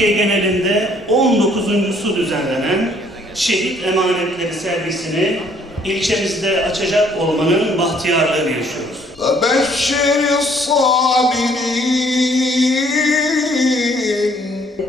Türkiye genelinde 19. su düzenlenen şehit emanetleri servisini ilçemizde açacak olmanın bahtiyarlığını yaşıyoruz.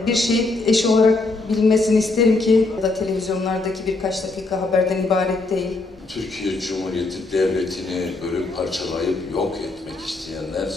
Bir şehit eşi olarak bilinmesini isterim ki da televizyonlardaki birkaç dakika haberden ibaret değil. Türkiye Cumhuriyeti Devleti'ni bölüp parçalayıp yok etmek isteyenler,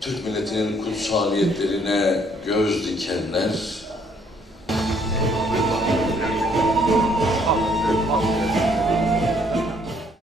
Türk milletinin kutsaliyetlerine göz dikenler,